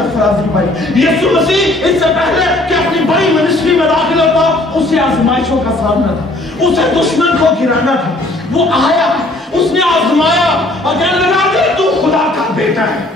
اچھا اور سرفرازی پائی یسو مسیح، اس سے پہلے کہ اپنی بڑی منسٹری میں داخل ہوتا، اسے آزمائشوں کا سامنا تھا، اسے دشمن کو گرانا تھا۔ وہ آیا، اس نے آزمایا اور کہنے لگا کہ تو خدا کا بیٹا ہے۔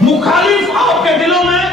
مخالف آپ کے دلوں میں،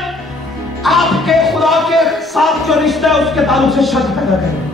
آپ کے خدا کے ساتھ جو رشتہ ہے، اس کے تعلق سے شک پیدا کریں۔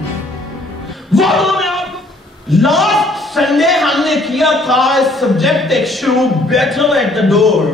وہ انہوں آپ لاسٹ سنڈے ہم نے کیا تھا سبجیکٹ ایک شروع بیٹل ایٹ دا ڈور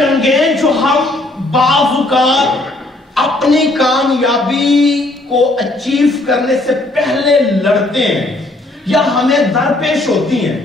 وہ جو ہم بعض اوقات اپنی کامیابی کو اچیو کرنے سے پہلے لڑتے ہیں یا ہمیں درپیش ہوتی ہیں۔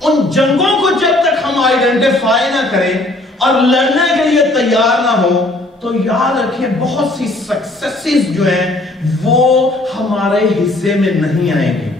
ان جنگوں کو جب تک ہم آئیڈینٹیفائی نہ کریں اور لڑنے کے لیے تیار نہ ہو تو یاد رکھیں بہت سی سکسیسز جو ہیں وہ ہمارے حصے میں نہیں آئیں گے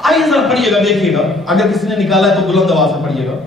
آئیے ذرا پڑھیے گا دیکھیے گا اگر کسی نے نکالا ہے تو بلند آواز سے پڑھیے گا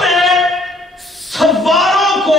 نے سواروں کو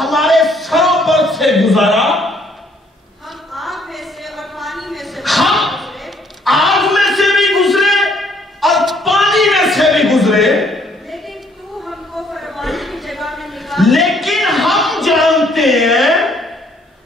ہمارے سروں پر سے گزارا لیکن ہم جانتے ہیں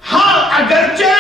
ہاں اگرچہ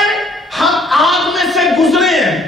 ہم آگ میں سے گزرے ہیں۔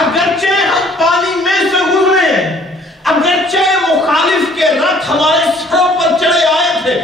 اگرچہ ہم پانی میں سے گزرے ہیں، اگرچہ مخالف کے رتھ ہمارے سروں پر چڑھے آئے تھے۔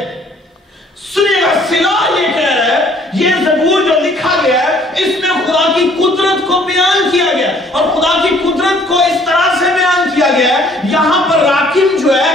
سنیے گا سلاح یہ کہہ رہا ہے، یہ زبور جو لکھا گیا ہے، اس میں خدا کی قدرت کو بیان کیا گیا اور خدا کی قدرت کو اس طرح سے بیان کیا گیا ہے، یہاں پر راکم جو ہے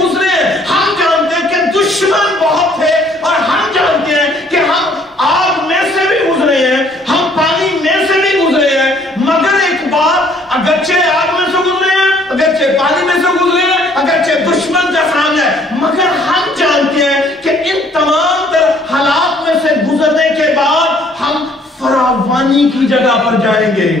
کی جگہ پر جائیں گے۔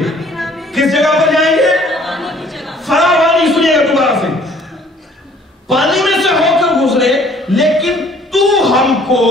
کس جگہ پر جائیں گے؟ فراوانی سنیے گا دوبارہ سے۔ پانی میں سے ہو کر گزرے، لیکن تو ہم کو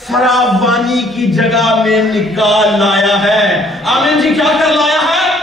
فراوانی کی جگہ میں نکال لایا ہے۔ آمین جی کیا کر لایا ہے؟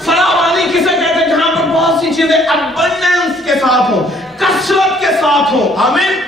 فراوانی کسے کہتے ہیں جہاں پر بہت سی چیزیں ابنڈنس کے ساتھ ہو کثرت کے ساتھ ہو آمین۔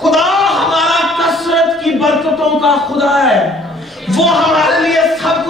خدا ہمارا کثرت کی برکتوں کا خدا ہے۔ وہ ہمارے لیے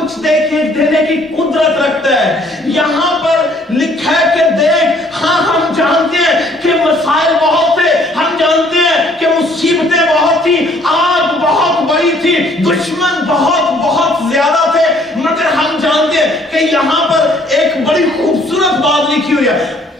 کچھ دیکھے دینے کی قدرت رکھتا ہے۔ یہاں پر لکھا ہے کہ دیکھ ہاں ہم جانتے ہیں کہ مسائل بہت تھے۔ ہم جانتے ہیں کہ مصیبتیں بہت تھی آگ بہت بڑی تھی دشمن بہت بہت زیادہ تھے۔ مگر ہم جانتے ہیں کہ یہاں پر ایک بڑی خوبصورت بات لکھی ہوئی ہے۔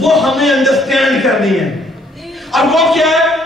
وہ ہمیں انڈرسٹینڈ کرنی ہے۔ اور وہ کیا ہے؟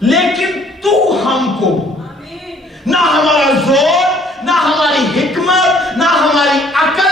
لیکن تو ہم کو۔ نہ ہمارا زور نہ ہماری حکمت نہ ہماری عقل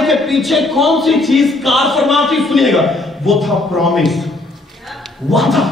وعدے کے پیچھے کون سی چیز کار فرما تھی سنیے گا؟ وہ تھا پرومس وعدہ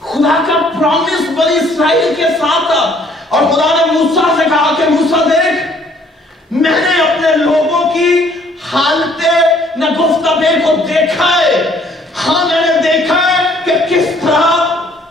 خدا کا پرومس بلی اسرائیل کے ساتھ تھا. اور خدا نے موسیٰ سے کہا کہ موسیٰ دیکھ، میں نے اپنے لوگوں کی حالتیں نہ گفتگو کو دیکھا ہے۔ ہاں میں نے دیکھا ہے کہ کس طرح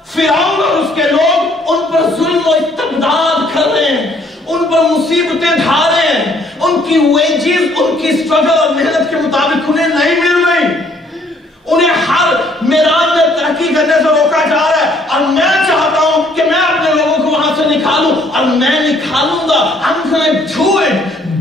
فرعون کی ویجیز ان کی سٹرگل اور محنت کے مطابق انہیں نہیں مل رہی۔ انہیں ہر میران میں ترقی کرنے سے روکا جا رہا ہے۔ اور میں چاہتا ہوں کہ میں اپنے لوگوں کو وہاں سے نکالوں اور میں نکالوں گا۔ I'm gonna do it.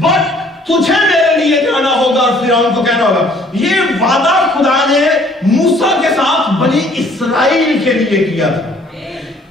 But تجھے میرے لیے جانا ہوگا اور فیرون کو کہنا ہوگا۔ یہ وعدہ خدا نے موسیٰ کے ساتھ بنی اسرائیل کے لیے کیا تھا۔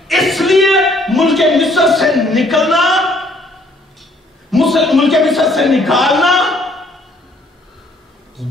اس لیے ملک مصر سے نکلنا ملک مصر سے نکالنا،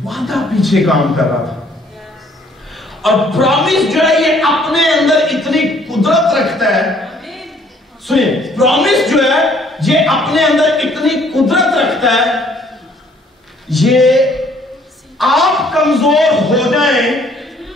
وعدہ پیچھے کام کر رہا تھا۔ اور پرامیس جو ہے یہ اپنے اندر اتنی قدرت رکھتا ہے۔ سنیے پرامیس جو ہے یہ اپنے اندر اتنی قدرت رکھتا ہے۔ یہ آپ کمزور ہو جائیں،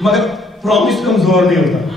مگر پرامیس کمزور نہیں ہوتا۔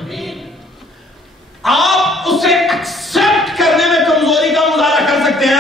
آپ اسے اکثر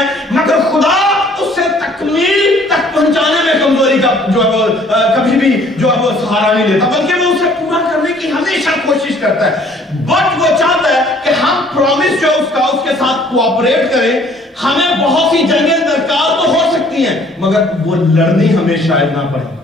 ہے مگر خدا اس سے تکمیل تک پہنچانے میں کمزوری کا جو ہے وہ کبھی بھی جو ہے وہ سہارا نہیں لیتا۔ بلکہ وہ اسے پورا کرنے کی ہمیشہ کوشش کرتا ہے۔ بٹ وہ چاہتا ہے کہ ہم پرومس جو اس کا، اس کے ساتھ کوآپریٹ کریں۔ ہمیں بہت سی جنگیں درکار تو ہو سکتی ہیں، مگر وہ لڑنی ہمیں شاید نہ پڑے۔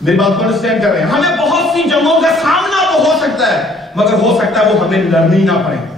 میری بات کو انڈرسٹینڈ کر رہے ہیں۔ ہمیں بہت سی جنگوں کا سامنا تو ہو سکتا ہے، مگر ہو سکتا ہے وہ ہمیں لڑنی نہ پڑے۔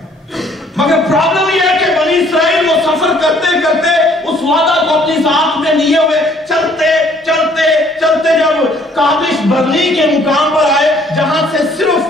مگر پرابلم یہ ہے کہ بنی اسرائیل وہ سفر کرتے کرتے اس وعدہ کو اپنی ساتھ میں لیے ہوئے چلتے چلتے چلتے جب کابش برلی کے مقام پر آئے جہاں سے صرف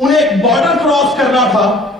انہیں بارڈر کراس کرنا تھا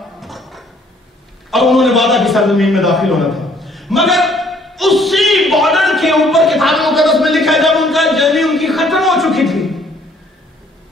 اور انہوں نے وعدہ کی سرزمین میں داخل ہونا تھا۔ مگر اسی بارڈر کے اوپر کتاب مقدس میں لکھا ہے جب ان کا جرنی ان کی ختم ہو چکی تھی۔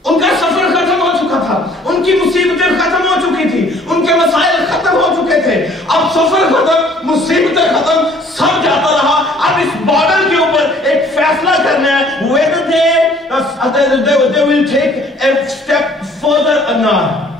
ان کا سفر ختم ہو چکا تھا۔ ان کی مصیبتیں ختم ہو ان کے مسائل ختم ہو چکے تھے۔ اب سفر ختم مصیبتیں ختم سب جاتا رہا۔ اب اس بارڈر کے اوپر ایک فیصلہ کرنا ہے۔ Whether uh, they, they, they will take a step further or not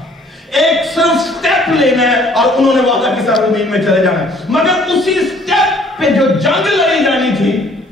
ایک صرف سٹیپ لینا ہے اور انہوں نے وعدہ کے ساتھ میں چلے جانا ہے۔ مگر اسی سٹیپ پہ جو جنگ لڑی جانی تھی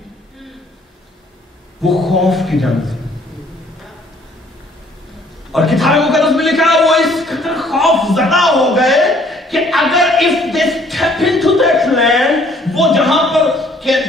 وہ خوف کی جنگ تھی۔ اور کتاب مقدس میں لکھا وہ اس قدر خوف زدہ ہو گئے کہ اگر if they step into that land وہ جہاں پر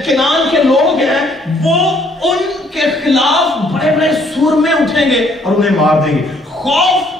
کنان کے لوگ ہیں وہ ان کے خلاف بڑے بڑے سور میں اٹھیں گے اور انہیں مار دیں گے خوف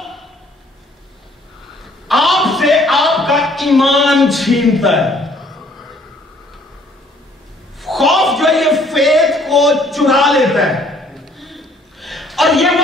آپ سے آپ کا ایمان چھینتا ہے خوف جو ہے یہ فیت کو چرا لیتا ہے اور یہ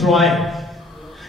ٹرائنگ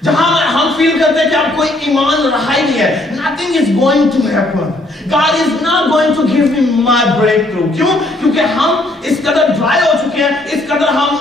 جہاں ہم فیل کرتے ہیں کہ اب کوئی ایمان رہا ہی نہیں ہے. Nothing is going to happen. God is not going to give me my breakthrough. کیوں؟ کیونکہ ہم اس قدر ڈرائی ہو چکے ہیں. اس قدر ہم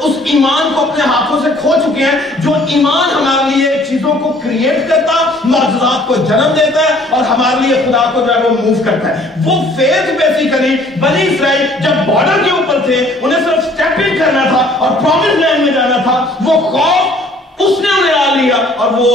اس ایمان کو اپنے ہاتھوں سے کھو چکے ہیں جو ایمان ہمارے لیے چیزوں کو کریٹ کرتا معجزات کو جنم دیتا ہے اور ہمارے لیے خدا کو جو ہے وہ موو کرتا ہے. وہ فیت بیسیکلی بنی اسرائیل جب بارڈر کے اوپر تھے، انہیں صرف سٹیپنگ کرنا تھا اور پرومس لینڈ میں جانا تھا، وہ خوف اس نے انہیں آ لیا اور وہ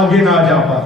آگے نہ جا پا.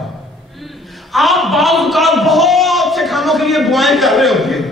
آپ بعض اوقات بہت سے کاموں کے لیے دعائیں کر رہے ہوتے ہیں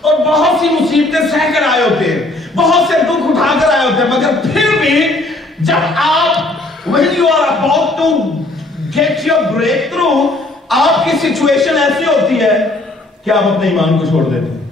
اور بہت سی مصیبتیں سہ کر آئے ہوتے ہیں، بہت سے دکھ اٹھا کر آئے ہوتے ہیں، مگر پھر بھی جب آپ when you are about to get your breakthrough آپ کی سچویشن ایسی ہوتی ہے کہ آپ اپنے ایمان کو چھوڑ دیتے ہیں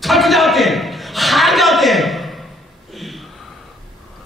تھک جاتے ہیں ہار جاتے ہیں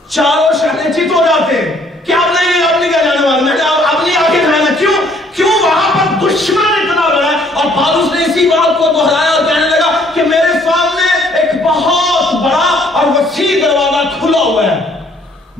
چاروں شہریں چیت ہو جاتے ہیں کیا آپ نہیں آپ نہیں کیا جانے والا آپ نہیں آگے کھانا کیوں کیوں وہاں پر دشمن اتنا بڑا ہے اور پالوس نے اسی بات کو دہرایا اور کہنے لگا کہ میرے سامنے ایک بہت بڑا اور وسیع دروازہ کھلا ہوا ہے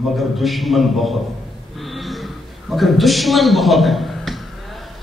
مگر دشمن بہت ہے مگر دشمن بہت ہے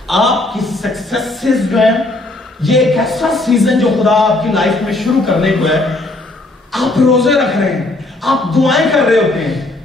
آپ کی سکسیسز جو ہیں، یہ ایک ایسا سیزن جو خدا آپ کی لائف میں شروع کرنے کو ہے۔ آپ روزے رکھ رہے ہیں، آپ دعائیں کر رہے ہوتے ہیں۔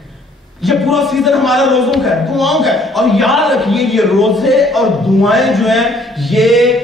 یہ پورا سیزن ہمارا روزوں کا ہے، دعاؤں کا ہے۔ اور یاد رکھیے، یہ روزے اور دعائیں جو ہیں، یہ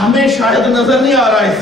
ہمیں شاید نظر نہیں آ رہا ہے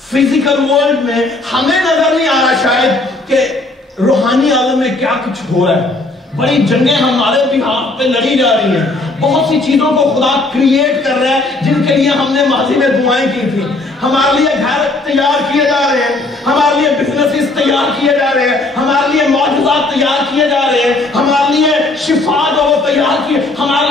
فزیکل ورلڈ میں۔ ہمیں نظر نہیں آ رہا شاید کہ روحانی عالم میں کیا کچھ ہو رہا ہے۔ بڑی جنگیں ہمارے بھی ہاتھ پہ لڑی جا رہی ہیں۔ بہت سی چیزوں کو خدا کریٹ کر رہا ہے، جن کے لیے ہم نے ماضی میں دعائیں کی تھی ہمارے لیے گھر تیار کیے جا رہے ہیں۔ ہمارے لیے بزنس تیار کیے جا رہے ہیں۔ ہمارے لیے معجزات تیار کیے جا رہے ہیں۔ ہمارے لیے شفا جو وہ تیار کیے۔ ہمارے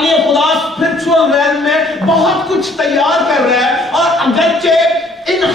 لیے خدا اسپرچل ریل میں بہت کچھ تیار کر رہا ہے۔ اور اگرچہ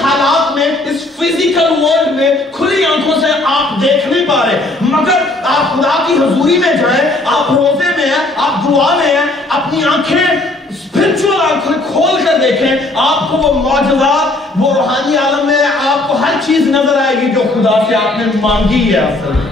حالات میں، اس فزیکل ورلڈ میں کھلی آنکھوں سے آپ دیکھ نہیں پا رہے۔ مگر آپ خدا کی حضوری میں جائیں، آپ روزے میں ہیں، آپ دعا میں ہیں، اپنی آنکھیں اسپرچل آنکھیں کھول کر دیکھیں، آپ کو وہ معجزات، وہ روحانی عالم میں آپ کو ہر چیز نظر آئے گی جو خدا سے آپ نے مانگی ہے اصل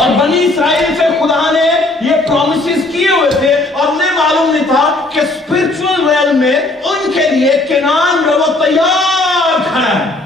اور بنی اسرائیل سے خدا نے یہ پرومسز کیے ہوئے تھے اور انہیں معلوم نہیں تھا کہ اسپرچل ریل میں ان کے لیے کنان رو تیار کھڑا ہے۔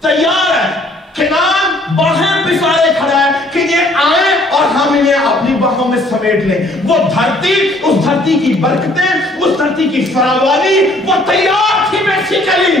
تیار ہے کنان باہیں پسارے کھڑا ہے کہ یہ آئیں اور ہم انہیں اپنی باہوں میں سمیٹ لیں۔ وہ دھرتی، اس دھرتی کی برکتیں، اس دھرتی کی فراوانی، وہ تیار تھی بیسیکلی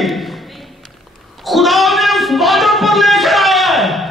خدا نے اس بارڈر پر لے کر آیا ہے۔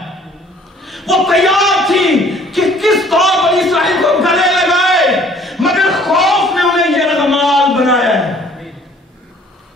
وہ تیار تھی کہ کس طور پر اسرائیل کو گلے لگائے مگر خوف نے انہیں یہ رغمال بنایا ہے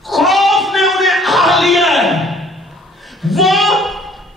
خوف نے انہیں آ لیا ہے وہ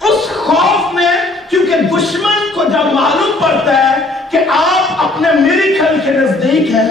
اس خوف میں کیونکہ دشمن کو جب معلوم پڑتا ہے کہ آپ اپنے میریکل کے نزدیک ہیں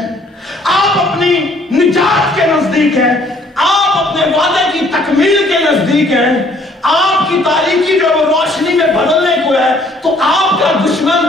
آپ اپنی نجات کے نزدیک ہیں آپ اپنے وعدے کی تکمیل کے نزدیک ہیں آپ کی تاریخی جو وہ روشنی میں بدلنے کو ہے تو آپ کا دشمن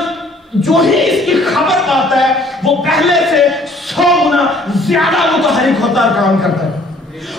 جو ہی اس کی خبر پاتا ہے وہ پہلے سے سو گنا زیادہ متحرک ہوتا ہے کام کرتا ہے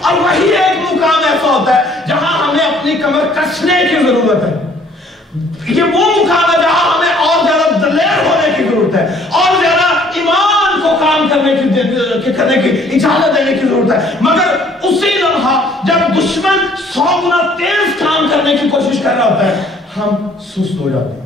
اور وہی ایک مقام ایسا ہوتا ہے جہاں ہمیں اپنی کمر کسنے کی ضرورت ہے یہ وہ مقام ہے جہاں ہمیں اور زیادہ دلیر ہونے کی ضرورت ہے اور زیادہ ایمان کو کام کرنے کی کرنے کی اجازت دینے کی ضرورت ہے مگر اسی لمحہ جب دشمن سو گنا تیز کام کرنے کی کوشش کر رہا ہوتا ہے ہم سست ہو جاتے ہیں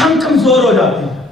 ہم کمزور ہو جاتے ہیں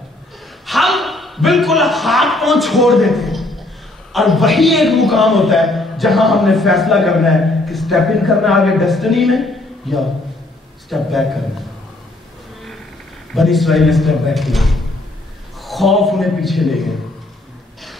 ہم بالکل ہاتھ پاؤں چھوڑ دیتے ہیں اور وہی ایک مقام ہوتا ہے جہاں ہم نے فیصلہ کرنا ہے کہ سٹیپ ان کرنا آگے ڈیسٹنی میں یا سٹیپ بیک کرنا ہے۔ بنی اسرائیل نے سٹیپ بیک کیا۔ خوف انہیں پیچھے لے گئے۔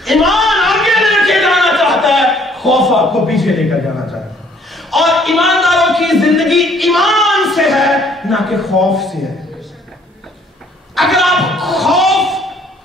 ایمان آگے لے کے جانا چاہتا ہے، خوف آپ کو پیچھے لے کر جانا چاہتا ہے۔ اور ایمانداروں کی زندگی ایمان سے ہے، نہ کہ خوف سے ہے۔ اگر آپ خوف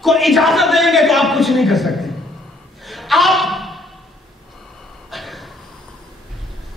کو اجازت دیں گے تو آپ کچھ نہیں کر سکتے۔ آپ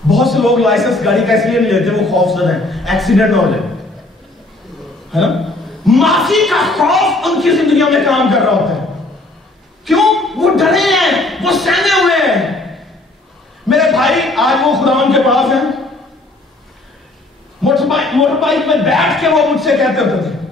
بہت سے لوگ لائسنس گاڑی کا اس لیے نہیں لیتے، وہ خوف زدہ ہیں ایکسیڈنٹ ہو جائے ہے نا؟ کا خوف ان کی زندگیوں میں کام کر رہا ہوتا ہے۔ کیوں؟ وہ ڈرے ہیں، وہ سہنے ہوئے ہیں۔ میرے بھائی، آج وہ خدا ان کے پاس ہیں۔ موٹر بائک موٹر بائک میں بیٹھ کے وہ مجھ سے کہتے ہوتے تھے۔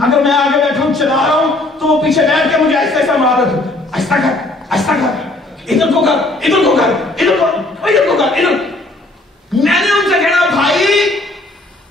اگر میں آگے بیٹھا ہوں، چلا رہا ہوں، تو وہ پیچھے بیٹھ کے مجھے ایسا ایسا مار رہے تھے ایسا کر۔ ایسا کر ادھر کو کر ادھر کو کر ادھر کو ادھر کو کر ادھر میں نے ان سے کہنا بھائی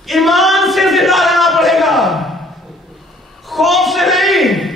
ایمان سے زندہ رہنا پڑے گا خوف سے نہیں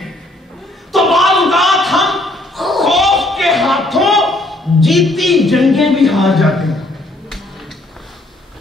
تو بعض اوقات ہم خوف کے ہاتھوں جیتی جنگیں بھی ہار جاتے ہیں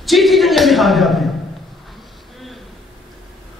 جیتی جنگیں بھی ہار جاتے ہیں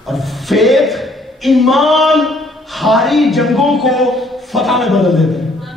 اور فیت ایمان ہاری جنگوں کو فتح میں بدل دیتا ہے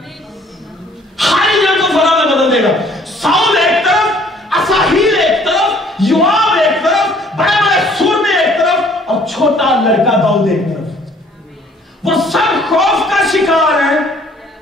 ہاری جنگ کو فتح میں بدل دے گا ساؤل ایک طرف اساہیل ایک طرف یواب ایک طرف بڑے بڑے سورمے ایک طرف اور چھوٹا لڑکا داؤد ایک طرف وہ سب خوف کا شکار ہیں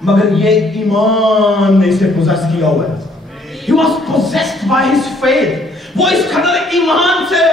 مگر یہ ایمان نے اسے پوزیس کیا ہوا ہے He was possessed by his faith وہ اس قدر ایمان سے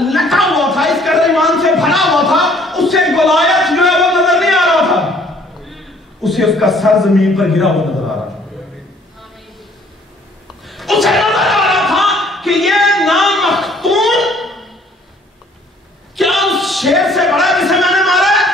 لٹا ہوا تھا اس قدر ایمان سے بھرا ہوا تھا اسے گلایت جو ہے وہ نظر نہیں آ رہا تھا اسے اس کا سر زمین پر گرا ہوا نظر آ رہا تھا اسے نظر آ رہا تھا کہ یہ نام مختون کیا اس شیر سے بڑا جسے میں نے مارا ہے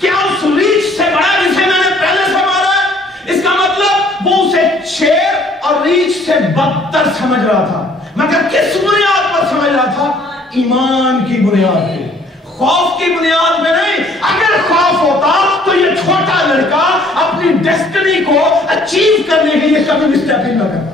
کیا اس ریچھ سے بڑا جسے میں نے پہلے سے مارا ہے اس کا مطلب وہ اسے شیر اور ریچھ سے بدتر سمجھ رہا تھا۔ مگر کس بنیاد پر سمجھ رہا تھا؟ ایمان کی بنیاد پہ۔ خوف کی بنیاد پہ نہیں۔ اگر خوف ہوتا تو یہ چھوٹا لڑکا اپنی ڈیسٹنی کو اچیو کرنے کے لیے کبھی بھی سٹیپ نہ کرتا۔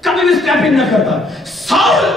کبھی بھی سٹیپ نہ کرتا۔ ساؤل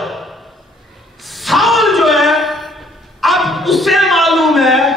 ساؤل جو ہے، اب اسے معلوم ہے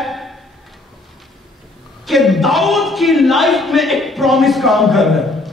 کہ داؤد کی لائف میں ایک پرومس کام کر رہا ہے۔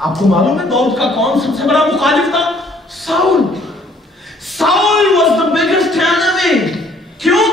آپ کو معلوم ہے داؤد کا کون سب سے بڑا مخالف تھا؟ Saul. Saul was the biggest enemy کیوں؟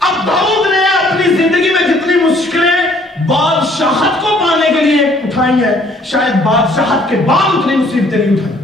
اب داؤد نے اپنی زندگی میں جتنی مشکلیں بادشاہت کو پانے کے لیے اٹھائی ہیں، شاید بادشاہت کے بعد اتنی مصیبتیں نہیں اٹھائی۔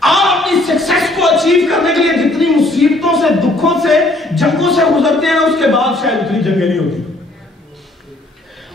آپ اپنی سکسیس کو اچیو کرنے کے لیے جتنی مصیبتوں سے، دکھوں سے، جنگوں سے گزرتے ہیں، اس کے بعد شاید اتنی جنگیں نہیں ہوتی۔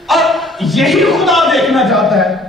اور یہی خدا دیکھنا چاہتا ہے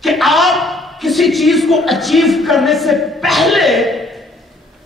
کہ آپ کسی چیز کو اچیو کرنے سے پہلے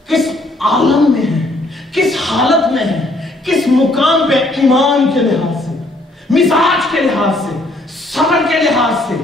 کس عالم میں ہیں کس حالت میں ہیں کس مقام پہ ایمان کے لحاظ سے؟ مزاج کے لحاظ سے؟ صبر کے لحاظ سے؟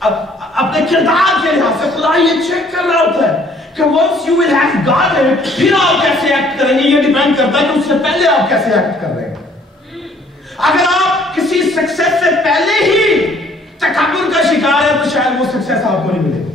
اپنے کردار کے لحاظ سے؟ خدا یہ چیک کر رہا ہوتا ہے کہ once you will have got it پھر آپ کیسے ایکٹ کریں گے؟ یہ ڈیپینڈ کرتا ہے کہ اس سے پہلے آپ کیسے ایکٹ کر رہے ہیں۔ اگر آپ کسی سکسیس سے پہلے ہی تکبر کا شکار ہے تو شاید وہ سکسیس آپ کو نہیں ملے گا۔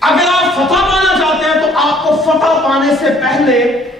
اگر آپ فتح پانا چاہتے ہیں تو آپ کو فتح پانے سے پہلے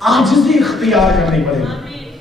آجزی اختیار کرنی پڑے گی۔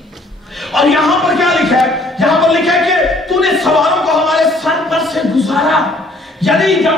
اور یہاں پر کیا لکھا ہے؟ یہاں پر لکھا ہے کہ تو نے سواروں کو ہمارے سر پر سے گزارا۔ یعنی جب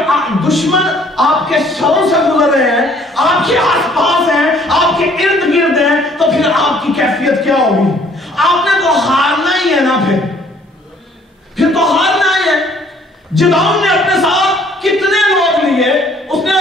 دشمن آپ کے سروں سے گزر رہے ہیں، آپ کے آس پاس ہیں، آپ کے ارد گرد ہیں، تو پھر آپ کی کیفیت کیا ہوگی؟ آپ نے تو ہارنا ہی ہے نا پھر۔ پھر تو ہارنا ہی ہے۔ جداؤن نے اپنے ساتھ لیے، اس نے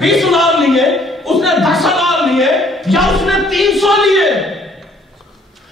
بیس ہزار لیے، اس نے دس ہزار لیے، یا اس نے تین سو لیے۔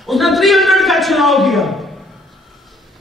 اس نے تھری ہنڈریڈ کا چناؤ کیا۔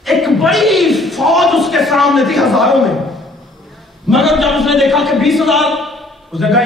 ایک بڑی فوج اس کے سامنے تھی ہزاروں میں۔ مگر جب اس نے دیکھا کہ بیس ہزار، اس نے کہا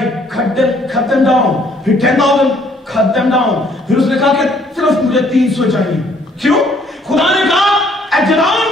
cut them down. پھر ten thousand cut them down پھر اس نے کہا کہ صرف مجھے تین سو چاہیے۔ کیوں؟ خدا نے کہا، اے جناب،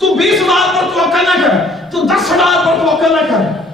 تو بیس ہزار پر توکل نہ کر، تو دس ہزار پر توکل نہ کر۔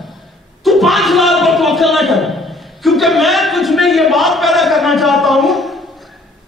تو پانچ ہزار پر توکل نہ کر کیونکہ میں تجھ میں یہ بات پیدا کرنا چاہتا ہوں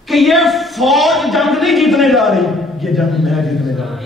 کہ یہ فوج جنگ نہیں جیتنے جا رہی۔ یہ جنگ میں جیتنے جا رہا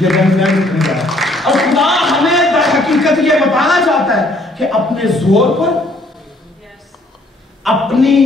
یہ جنگ میں جیتنے جا رہا اور خدا ہمیں در حقیقت یہ بتانا چاہتا ہے کہ اپنے زور پر، اپنی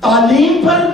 تعلیم پر،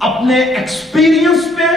اپنے ایکسپیرینس پہ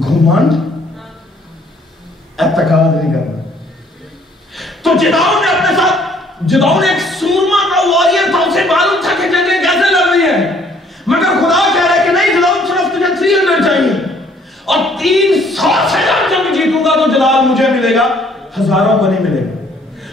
گھمنڈ اعتقاد نہیں کرنا تو جداؤں نے اپنے ساتھ جداؤں نے ایک سورما کا واریر تھا، اسے معلوم تھا کہ جنگیں کیسے لڑ رہی ہیں۔ مگر خدا کہہ رہا ہے کہ نہیں جداؤں صرف تجھے تھری ہنڈریڈ چاہیے۔ اور تین سو سے جب جب جیتوں گا تو جلال مجھے ملے گا۔ ہزاروں کو نہیں ملے گا۔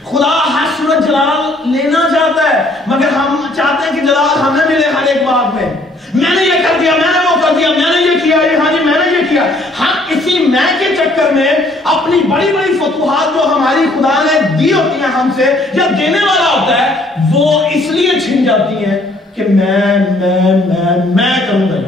خدا ہر صورت جلال لینا چاہتا ہے، مگر ہم چاہتے ہیں کہ جلال ہمیں ملے ہر ایک بات میں۔ میں نے یہ کر دیا، میں نے وہ کر دیا، میں نے یہ کیا، یہ ہاں جی میں نے یہ کیا۔ ہم اسی میں کے چکر میں اپنی بڑی بڑی فتوحات جو ہماری خدا نے دی ہوتی ہیں ہم سے، یا دینے والا ہوتا ہے، وہ اس لیے چھن جاتی ہیں کہ میں میں میں میں کروں گا۔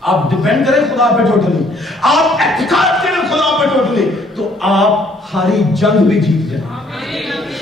آپ ڈیپینڈ کریں خدا پہ ٹوٹلی آپ اعتقاد کریں خدا پہ ٹوٹلی تو آپ ہاری جنگ بھی جیت جائیں۔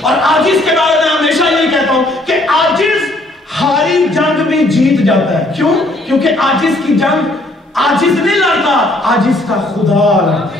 اور آجز کے بارے میں ہمیشہ یہی کہتا ہوں کہ آجز ہاری جنگ بھی جیت جاتا ہے۔ کیوں؟ کیونکہ آجز کی جنگ آجز نہیں لڑتا، آجز کا خدا لڑتا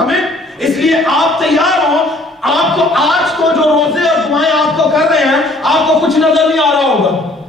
ہمیں اس لیے آپ تیار ہو، آپ کو آج کو جو روزے اور دعائیں آپ کو کر رہے ہیں، آپ کو کچھ نظر نہیں آ رہا ہوگا۔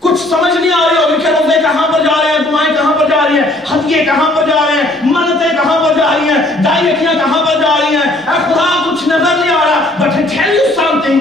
کچھ سمجھ نہیں آ رہی ہوگی کہ روزے کہاں پر جا رہے ہیں، دعائیں کہاں پر جا رہی ہیں، ہتھیے کہاں پر جا رہے ہیں، منتیں کہاں پر جا رہی ہیں دائیکیاں کہاں پر جا رہی ہیں۔ اے خدا، کچھ نظر نہیں آ رہا۔ But I tell you something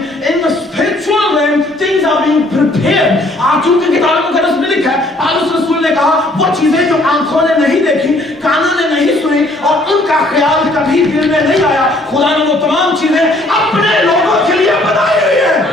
being prepared آج چونکہ کتاب مقدس میں لکھا ہے، پالوس رسول نے کہا، وہ چیزیں جو آنکھوں نے نہیں دیکھی، کانوں نے نہیں سنی اور ان کا خیال کبھی دل میں نہیں آیا۔ خدا نے وہ تمام چیزیں اپنے لوگوں کے لیے بنائی ہوئی ہیں۔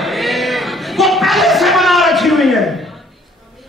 وہ پہلے سے بنا رکھی ہوئی ہیں۔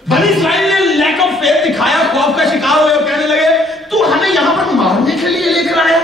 بنی اسرائیل نے لیک آف فیتھ دکھایا، خوف کا شکار ہوئے اور کہنے لگے، تو ہمیں یہاں پر مارنے کے لیے لے کر آیا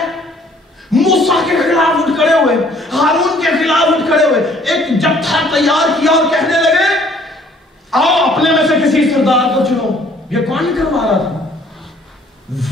موسیٰ کے خلاف اٹھ کھڑے ہوئے، ہارون کے خلاف اٹھ کھڑے ہوئے۔ ایک جتھا تیار کیا اور کہنے لگے آؤ اپنے میں سے کسی سردار کو چنو۔ یہ کون کروا رہا تھا؟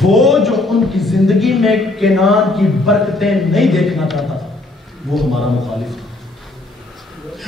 وہ جو ان کی زندگی میں کینان کی برکتیں نہیں دیکھنا چاہتا تھا، وہ ہمارا مخالف تھا۔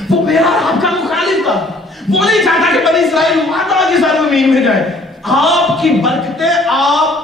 وہ میرا آپ کا مخالف تھا۔ وہ نہیں چاہتا کہ بنی اسرائیل وعدہ کی سرزمین میں جائے۔ آپ کی برکتیں آپ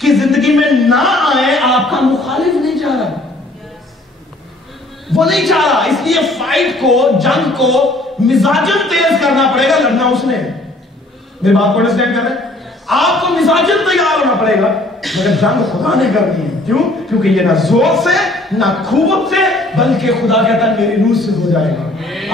کی زندگی میں نہ آئے آپ کا مخالف نہیں چاہ رہا۔ وہ نہیں چاہ رہا، اس لیے فائٹ کو، جنگ کو مزاجن تیز کرنا پڑے گا، لڑنا اس نے۔ میری بات کو انڈرسٹینڈ کر رہے آپ کو مزاجن تیار ہونا پڑے گا۔ مگر جنگ خدا نے کرنی ہے۔ کیوں؟ کیونکہ یہ نہ زور سے، نہ قوت سے، بلکہ خدا کہتا ہے میری روح سے ہو جائے گا۔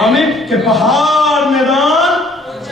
آمین۔ کہ پہاڑ میدان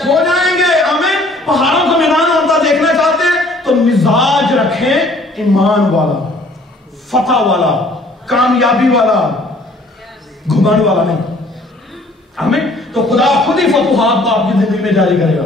ہو جائیں گے۔ آمین۔ پہاڑوں کو میدان ہوتا دیکھنا چاہتے ہیں، تو مزاج رکھیں ایمان والا، فتح والا، کامیابی والا گھمن والا نہیں۔ آمین تو خدا خود ہی فتوحات کو آپ کی زندگی میں جاری کرے گا۔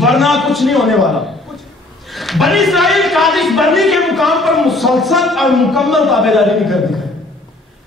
ورنہ کچھ نہیں ہونے والا۔ بنی اسرائیل قادش برنی کے مقام پر مسلسل اور مکمل تابع داری نہیں کر دکھائی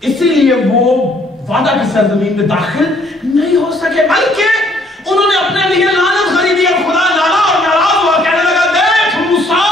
اسی لیے وہ وعدہ کی سرزمین میں داخل نہیں ہو سکے، بلکہ انہوں نے اپنے لیے لعنت خریدی اور خدا لالا اور ناراض ہوا، کہنے لگا، دیکھ موسیٰ،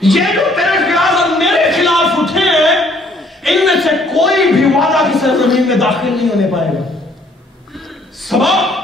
یہ جو تیرے خلاف اور میرے خلاف اٹھے ہیں، ان میں سے کوئی بھی وعدہ کی سرزمین میں داخل نہیں ہونے پائے گا۔ سبب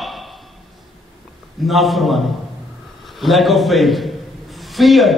نافرمانی لیک آف فیتھ فیئر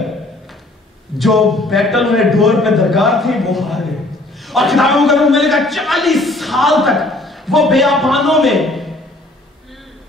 جو بیٹل انہیں ڈور پہ درکار تھی وہ ہار گئے۔ اور کتاب مقدس میں لکھا چالیس سال تک۔ وہ بیابانوں میں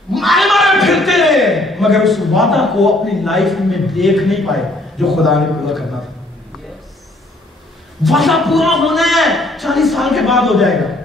مارے مارے پھرتے رہے۔ مگر اس وعدہ کو اپنی لائف میں دیکھ نہیں پائے جو خدا نے پورا کرنا تھا۔ وعدہ پورا ہونا ہے چالیس سال کے بعد ہو جائے گا۔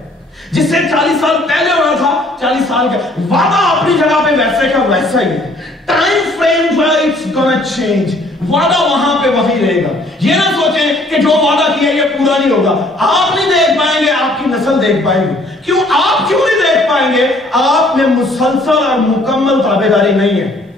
جس سے چالیس سال پہلے ہو رہا تھا، چالیس سال کا وعدہ اپنی جگہ پہ ویسے کا ویسا ہی ہے۔ ٹائم فریم جو ہے اٹس گونا چینج وعدہ وہاں پہ وہی رہے گا۔ یہ نہ سوچیں کہ جو وعدہ کیا یہ پورا نہیں ہوگا۔ آپ نہیں دیکھ پائیں گے، آپ کی نسل دیکھ پائیں گے۔ کیوں؟ آپ کیوں نہیں دیکھ پائیں گے؟ آپ میں مسلسل اور مکمل تابع داری نہیں ہے۔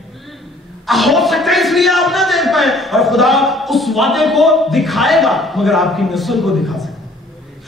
ہو سکتا ہے اس لیے آپ نہ دیکھ پائیں۔ اور خدا اس وعدے کو دکھائے گا، مگر آپ کی نسل کو دکھا سکتا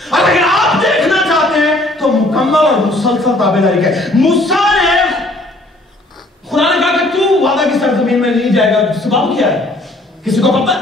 اور اگر آپ دیکھنا چاہتے ہیں تو مکمل اور مسلسل تابع داری کا موسیٰ نے خدا نے کہا کہ تو وعدہ کی سرزمین میں نہیں جائے گا سبب کیا ہے؟ کسی کو پتہ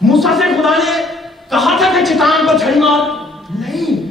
موسیٰ سے خدا نے کہا تھا کہ چٹان پر چھڑی مار۔ نہیں۔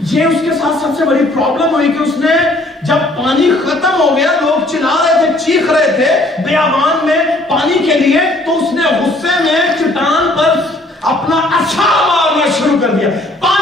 یہ اس کے ساتھ سب سے بڑی پرابلم ہوئی کہ اس نے جب پانی ختم ہو گیا، لوگ چلا رہے تھے، چیخ رہے تھے بیابان میں پانی کے لیے، تو اس نے غصے میں چٹان پر اپنا اچھا مارنا شروع کر دیا۔ پانی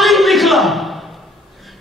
نکلا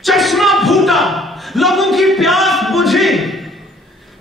چشمہ پھوٹا، لوگوں کی پیاس بجھی۔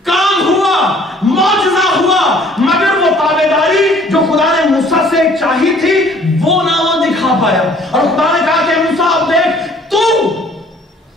کام ہوا، معجزہ ہوا، مگر وہ تابیداری جو خدا نے موسیٰ سے چاہی تھی، وہ نہ وہ دکھا پایا۔ اور خدا نے کہا کہ موسیٰ، اب دیکھ، تو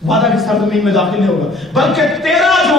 وعدہ کی سرزمین میں داخل نہیں ہوگا، بلکہ تیرا جو،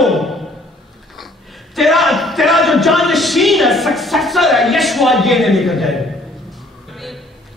تیرا تیرا جو جانشین ہے سکسیسر ہے یشوا یہ نے لے کر جائے۔ گا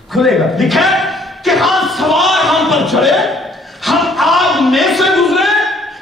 کھلے گا۔ لکھا ہے کہ ہم سوار ہم چڑھے ہم آگ میں سے گزرے،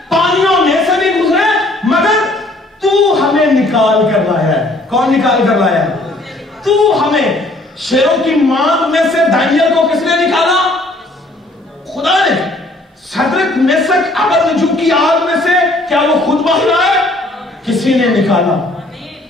پانیوں میں سے بھی گزرے، مگر تو ہمیں نکال کر لایا ہے۔ کون نکال کر لایا ہے؟ تو ہمیں شیروں کی مانگ میں سے دانیل کو کس نے نکالا؟ خدا نے۔ صدرک مسک ابر نجوم کی آگ میں سے، کیا وہ خود باہر آئے؟ کسی نے نکالا۔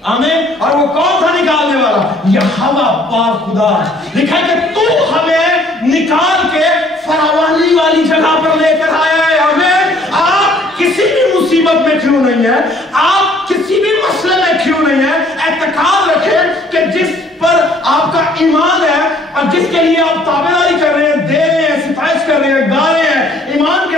آمین۔ اور وہ کون تھا نکالنے والا؟ یہ ہوا پاک خدا لکھا کہ تو ہمیں نکال کے فراوانی والی جگہ پر لے کر آیا ہے آمین آپ کسی بھی مصیبت میں کیوں نہیں ہے آپ کسی بھی مسئلے میں کیوں نہیں ہے اعتقاد رکھیں کہ جس پر آپ کا ایمان ہے اور جس کے لیے آپ تابعداری کر رہے ہیں دے رہے ہیں ستائش کر رہے ہیں گا رہے ہیں ایمان کے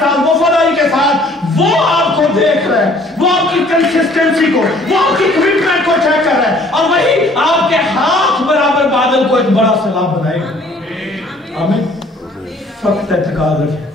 ساتھ وفاداری کے ساتھ وہ آپ کو دیکھ رہے ہیں وہ آپ کی کنسسٹنسی کو وہ آپ کی کمٹمنٹ کو چیک کر رہے ہیں اور وہی آپ کے ہاتھ برابر بادل کو ایک بڑا سلام بنائے گا۔ آمین۔ فقط اعتقاد رکھیں۔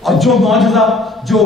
اور جو معجزہ جو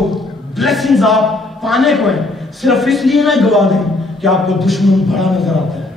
بلیسنگز آپ پانے کو ہیں صرف اس لیے نہ گوا دیں کہ آپ کو دشمن بڑا نظر آتا ہے۔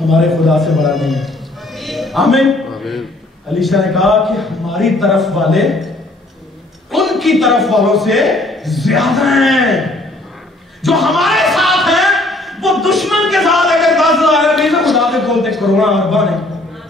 ہمارے خدا سے بڑا نہیں ہے۔ آمین۔ علیشہ نے کہا کہ ہماری طرف والے ان کی طرف والوں سے زیادہ ہیں۔ جو ہمارے ساتھ ہیں وہ دشمن کے ساتھ اگر دس ہزار خدا سے بولتے کروڑا اربا نہیں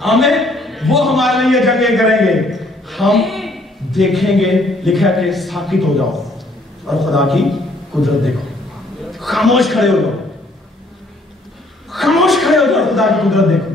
آمین وہ ہمارے لیے جنگیں کریں گے ہم دیکھیں گے، لکھا کہ ساکت ہو جاؤ اور خدا کی قدرت دیکھو۔ خاموش کھڑے ہو جاؤ۔ خاموش کھڑے ہو جاؤ خدا کی قدرت دیکھو۔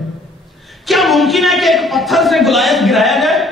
کیا ممکن ہے کہ ایک پتھر سے گلایت گرایا جائے؟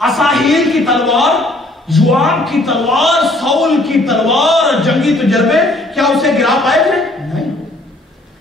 اساہیل کی تلوار یواب کی تلوار سول کی تلوار، جنگی تجربے، کیا اسے گرا پائے تھے؟ نہیں۔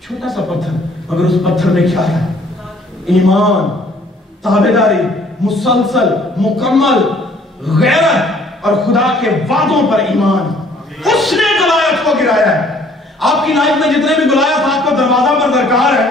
چھوٹا سا پتھر، مگر اس پتھر میں کیا ہے؟ ایمان تابداری مسلسل، مکمل، غیرت اور خدا کے وعدوں پر ایمان۔ اس نے گلایت کو گرایا ہے۔ آپ کی لائف میں جتنے بھی گلایت آپ کو دروازہ پر درکار ہے،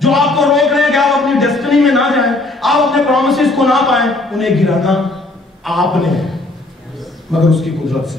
جو آپ کو روک رہے ہیں کہ آپ اپنی ڈیسٹنی میں نہ جائیں، آپ اپنے پرومسز کو نہ پائیں، انہیں گرانا آپ نے۔ مگر اس کی قدرت سے۔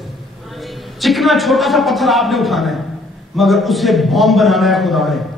چکنا چھوٹا سا پتھر آپ نے اٹھانا ہے، مگر اسے بوم بنانا ہے خدا نے۔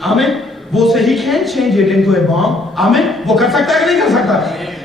آمین۔ وہ سے ہی can change it into a balm آمین. وہ کر سکتا ہے کہ نہیں کر سکتا؟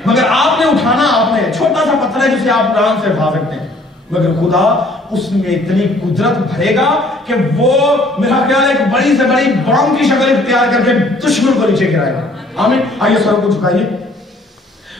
مگر آپ نے اٹھانا، آپ نے چھوٹا سا پتھر ہے جسے آپ پران سے اٹھا سکتے ہیں۔ مگر خدا اس میں اتنی قدرت بھرے گا کہ وہ میرا خیال ہے ایک بڑی سے بڑی بام کی شکل اختیار کر کے دشمن کو نیچے گرائے گا۔ آمین. آئیے سر کو جھکائیے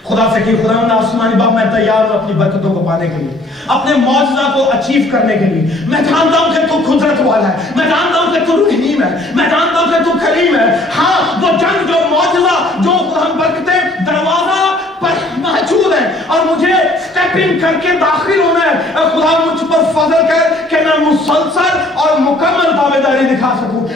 خدا سے کہ خدا نے آسمانی باپ میں تیار ہوں اپنی برکتوں کو پانے کے لیے، اپنے معجزہ کو اچیو کرنے کے لیے۔ میں جانتا ہوں کہ تو قدرت والا ہے، میں جانتا ہوں کہ تو رحیم ہے، میں جانتا ہوں کہ تو کریم ہے۔ ہاں وہ جنگ، جو معجزہ، جو ہم برکتیں دروازہ پر موجود ہیں اور مجھے سٹیپنگ کر کے داخل ہونا ہے۔ اے خدا، مجھ پر فضل کر کہ میں مسلسل اور مکمل تابعداری دکھا سکوں۔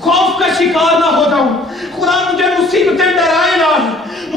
خوف کا شکار نہ ہو جاؤں۔ خدا، مجھے مصیبتیں ڈرائے نہ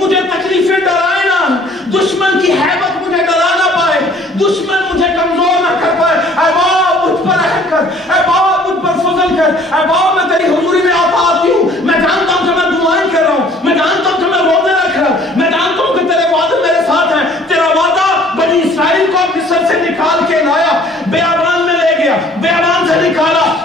مجھے تکلیفیں ڈرائے دشمن دشمن کی حیبت مجھے ڈرا نہ پائے، دشمن مجھے کمزور نہ کر پائے۔ اے باپ، مجھ پر رحم کر، اے باپ، مجھ پر فضل کر۔ اے باپ، میں تیری حضوری میں آتا آتی ہوں۔ میں جانتا ہوں کہ میں دعائیں کر رہا ہوں۔ میں جانتا ہوں کہ میں روزے رکھ رہا ہوں میں جانتا ہوں کہ تیرے وعدے میرے ساتھ ہیں تیرا وعدہ بنی اسرائیل کو مصر سے نکال کے لایا بیابان میں لے گیا بیابان سے نکالا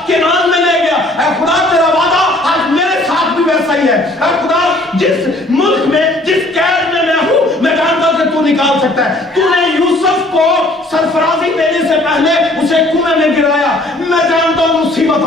کنان میں لے گیا اے خدا تیرا وعدہ آج میرے ساتھ بھی ویسا ہی ہے اے خدا جس ملک میں جس قید میں میں ہوں میں جانتا ہوں کہ تو نکال سکتا ہے تو نے یوسف کو سرفرازی دینے سے پہلے اسے کنویں میں گرایا میں جانتا ہوں مصیبت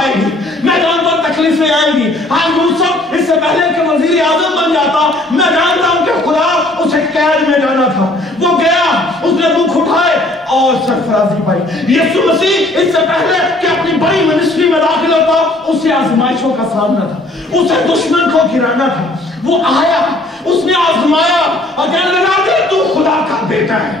آئے گی تکلیفیں آئیں گی۔ ہاں یوسف اس سے پہلے کہ وزیر اعظم بن جاتا، میں جانتا ہوں کہ خدا اسے قید میں جانا تھا۔ وہ گیا، اس نے دکھ اٹھائے اور سرفرازی پائی۔ یسو مسیح اس سے پہلے کہ اپنی بڑی منسٹری میں داخل ہوتا، اسے آزمائشوں کا سامنا تھا، اسے دشمن کو گرانا تھا۔ وہ آیا، اس نے آزمایا اور کہنے لگا کہ تو خدا کا بیٹا ہے۔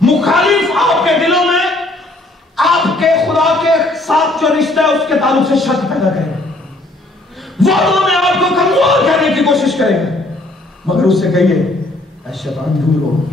مخالف آپ کے دلوں میں آپ کے خدا کے ساتھ جو رشتہ ہے، اس کے تعلق سے شک پیدا کرے وہ دونوں میں آپ کو کمزور کرنے کی کوشش کرے گا مگر اس سے کہیے، اے شیطان، دور ہو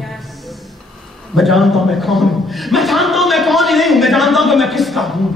میں جانتا ہوں میں کون ہوں۔ میں جانتا ہوں میں کون ہی نہیں ہوں۔ میں جانتا ہوں کہ میں کس کا ہوں۔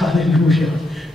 ہاللویا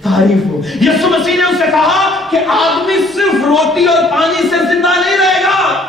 تعریف ہو۔ یسو مسیح نے اسے کہا کہ آدمی صرف روٹی اور پانی سے زندہ نہیں رہے گا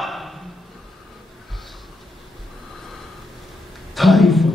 تعریف ہو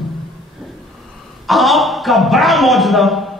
آپ کا بڑا معجزہ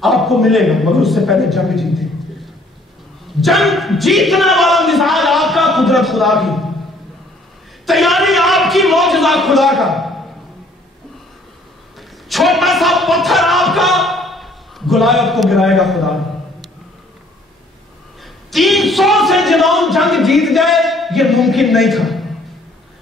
آپ کو ملے گا مگر اس سے پہلے جنگ جیتے جنگ جیتنے والا مزاج آپ کا قدرت خدا کی۔ تیاری آپ کی معجزہ خدا کا۔ چھوٹا سا پتھر آپ کا گلایت کو گرائے گا خدا۔ تین سو سے جنون جنگ جیت گئے یہ ممکن نہیں تھا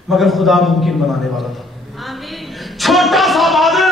مگر خدا ممکن بنانے والا تھا۔ آمین۔ چھوٹا سا بادل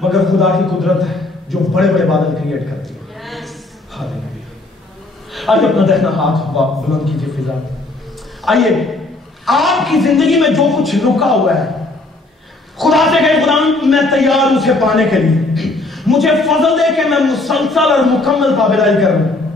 مگر خدا کی قدرت ہے جو بڑے بڑے بادل کریٹ کرتی ہے۔ آئیے اپنا دہنا ہاتھ بلند کیجیے فضا۔ آئیے آپ کی زندگی میں جو کچھ رکا ہوا ہے خدا سے کہے خدا میں تیار ہوں اسے پانے کے لیے۔ مجھے فضل دے کہ میں مسلسل اور مکمل تابعداری کروں۔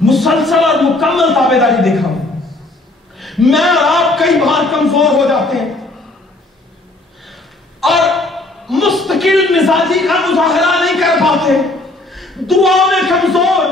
مسلسل اور مکمل تابعداری دکھاؤں۔ میں اور آپ کئی بار کمزور ہو جاتے ہیں۔ اور مستقل مزاجی کا مظاہرہ نہیں کر پاتے۔ دعا میں کمزور،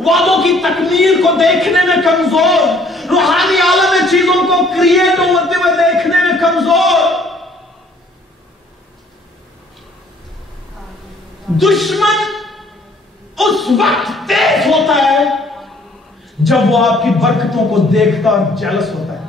وعدوں کی تکمیل کو دیکھنے میں کمزور، روحانی عالم میں چیزوں کو کریٹ ہوتے ہوئے دیکھنے میں کمزور۔ دشمن اس وقت تیز ہوتا ہے جب وہ آپ کی برکتوں کو دیکھتا اور جلس ہوتا ہے۔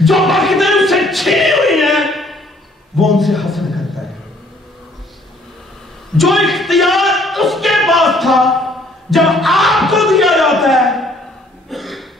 جو برکتیں اس سے ہوئی ہیں وہ ان سے حسد کرتا ہے۔ جو اختیار اس کے پاس تھا، جب آپ کو دیا جاتا ہے،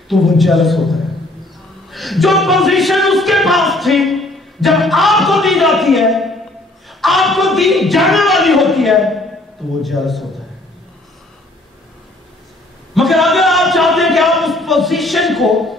تو وہ جلس ہوتا ہے۔ جو پوزیشن اس کے پاس تھی، جب آپ کو دی جاتی ہے، آپ کو دی جانے والی ہوتی ہے، تو وہ جیلس ہوتا ہے۔ مگر اگر آپ چاہتے ہیں کہ آپ اس پوزیشن کو،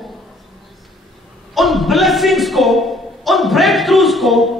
ان بلیسنگز کو، ان بریک تھروز کو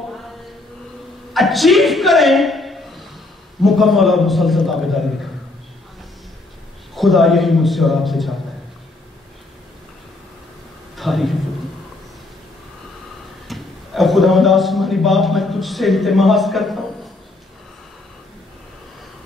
اچیو کریں۔ مکمل اور مسلسل تابے داری دکھائیں خدا یہی مجھ سے اور آپ سے چاہتا ہے۔ تعریف اے خدا مد آسمانی باپ، میں تجھ سے التماس کرتا ہوں۔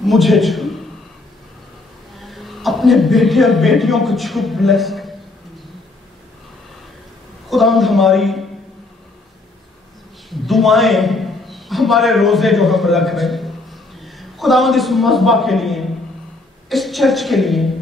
مجھے چھو۔ اپنے بیٹے اور بیٹیوں کو چھو بلیس کر۔ خدا ہماری دعائیں ہمارے روزے جو ہم رکھ رہے ہیں خدا اس مذبح کے لیے، اس چرچ کے لیے،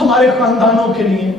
ہمارے خاندانوں کے لیے،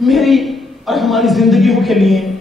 میری اور ہماری زندگیوں کے لیے۔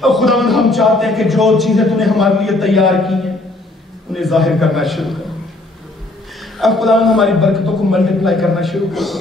اور خدا ہم چاہتے ہیں کہ جو چیزیں تم نے ہمارے لیے تیار کی ہیں، انہیں ظاہر کرنا شروع کر اور خدا ہماری برکتوں کو ملٹیپلائی کرنا شروع کر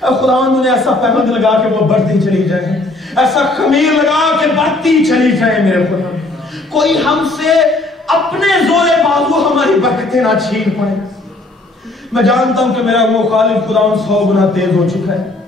اور خدا انہیں ایسا پیمند لگا کہ وہ بڑھتی چلی جائیں۔ ایسا خمیر لگا کہ بڑھتی چلی جائیں میرے خدا کوئی ہم سے اپنے زور بازو ہماری برکتیں نہ چھین پائے میں جانتا ہوں کہ میرا وہ خدا ان سو گنا تیز ہو چکا ہے۔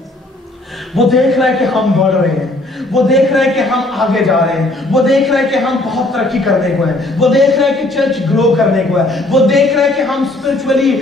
وہ دیکھ رہا ہے کہ ہم بڑھ رہے ہیں۔ وہ دیکھ رہا ہے کہ ہم آگے جا رہے ہیں۔ وہ دیکھ رہا ہے کہ ہم بہت ترقی کرنے کو ہیں۔ وہ دیکھ رہا ہے کہ چرچ گرو کرنے کو ہے وہ دیکھ رہا ہے کہ ہم اسپرچولی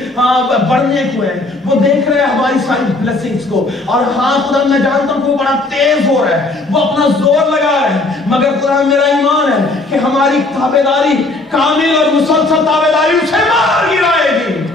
بڑھنے کو ہیں۔ وہ دیکھ رہا ہے ہماری ساری بلیسنگز کو۔ اور ہاں خدا میں جانتا ہوں کہ وہ بڑا تیز ہو رہا ہے۔ وہ اپنا زور لگا رہا ہے۔ مگر خدا میرا ایمان ہے کہ ہماری تابداری کامل اور مسلسل تابداری اسے مار گرائے گی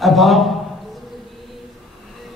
اب آپ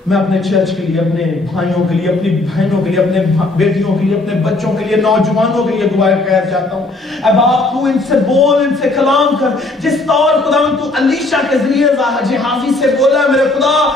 میں اپنے چرچ کے لیے، اپنے بھائیوں کے لیے، اپنی بہنوں کے لیے، اپنے بیٹیوں کے لیے، اپنے بچوں کے لیے، نوجوانوں کے لیے دعائیں خیر چاہتا ہوں۔ اب آپ تو ان سے بول، ان سے کلام کر، جس طور خدا تو علیشہ کے ذریعے جہازی سے بولا، میرے خدا،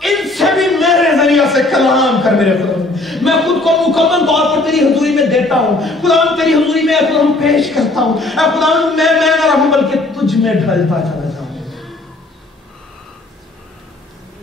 ان سے بھی میرے ذریعہ سے کلام کر میرے خدا۔ میں خود کو مکمل طور پر تیری حضوری میں دیتا ہوں۔ خدا، تیری حضوری میں خدا پیش کرتا ہوں۔ اے خدا، میں میں نہ رہوں بلکہ تجھ میں ڈھلتا چلا جاؤں۔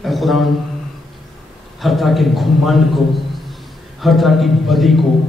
اے خدا ہر طرح کے گھمنڈ کو، ہر طرح کی بدی کو،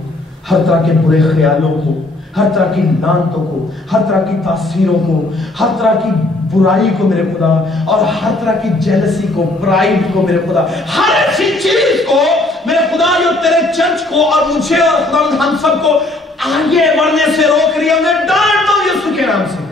ہر طرح کے برے خیالوں کو، ہر طرح کی لانتوں کو، ہر طرح کی تاثیروں کو، ہر طرح کی برائی کو میرے خدا، اور ہر طرح کی جیلسی کو پرائیڈ کو میرے خدا۔ ہر ایسی چیز کو میرے خدا جو تیرے چرچ کو اور مجھے اور خدا ہم سب کو آگے بڑھنے سے روک رہی ہے، میں ڈانٹ دوں یسو کے نام سے۔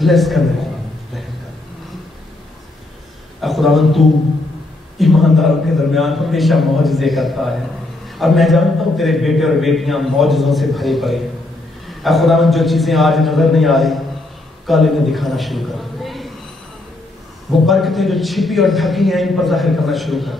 بلیس کر میرے خدا، رحم کر۔ اے خداوند، تو ایمانداروں کے درمیان ہمیشہ معجزے کرتا ہے۔ اور میں جانتا ہوں تیرے بیٹے اور بیٹیاں معجزوں سے بھرے پڑے۔ اے خدا جو چیزیں آج نظر نہیں آ رہی، کل انہیں دکھانا شروع کر۔ وہ برکتیں جو چھپی اور ڈھکی ہیں، ان پر ظاہر کرنا شروع کر۔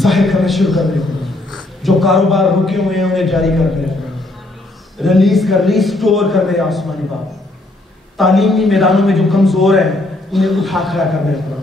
ظاہر کرنا شروع کر میرے خدا۔ جو کاروبار رکے ہوئے ہیں، انہیں جاری کر میرے خدا ریلیز کر، ریسٹور کر میرے آسمانی باپ تعلیمی میدانوں میں جو کمزور ہیں، انہیں اٹھا کھڑا کر میرے خدا۔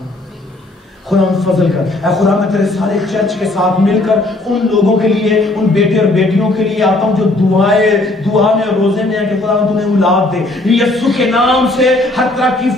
خدا ہم فضل کر۔ اے خدا، میں تیرے سارے چرچ کے ساتھ مل کر ان لوگوں کے لیے، ان بیٹے اور بیٹیوں کے لیے آتا ہوں جو دعائے، دعا میں اور روزے میں ہیں کہ خدا تمہیں اولاد دے۔ یسو کے نام سے ہر طرح کی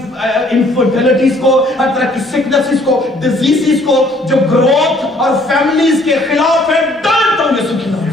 انفرٹیلٹیز کو، ہر طرح کی سکنسز کو ڈیزیسز کو، جو گروتھ اور فیملیز کے خلاف ہے ڈانتا ہوں یسو کے نام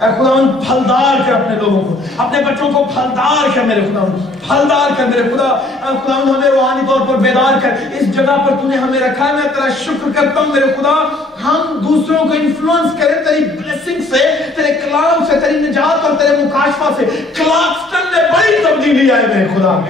اے خداون پھلدار کر اپنے لوگوں کو۔ اپنے بچوں کو پھلدار کر میرے خداون پھلدار کر میرے خدا۔ اے خداون ہمیں روحانی طور پر بیدار کر۔ اس جگہ پر تو نے ہمیں رکھا ہے۔ میں تیرا شکر کرتا ہوں میرے خدا۔ ہم دوسروں کو انفلوئنس کریں تیری بلیسنگ سے، تیرے کلام سے، تیری نجات اور تیرے مکاشفہ سے۔ کلاکسٹن میں بڑی تبدیلی آئے میرے خدا۔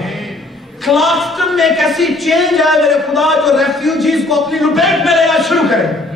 کلاکسٹن میں ایک ایسی چینج آئے میرے خدا جو ریفیوجیز کو اپنی لپیٹ میں لینا شروع کریں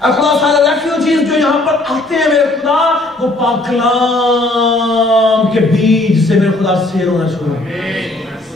خدا سارے ریفیوجیز جو یہاں پر آتے ہیں میرے خدا، وہ پاکلام کے بیج سے میرے خدا سیر ہونا شروع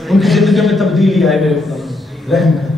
ان کی زندگی میں تبدیلی آئے میرے خدا۔ رحم کر۔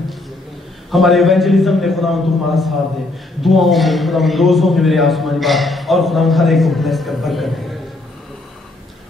ہمارے ایونجلیزم میں خدا تو ہمارا ساتھ دے۔ دعاؤں میں، خدا روزوں میں میرے آسمانی بات اور خدا ہر ایک کو بلیس کر، برکت دے۔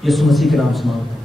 یسو مسیح کے نام سے مانگتا ہوں۔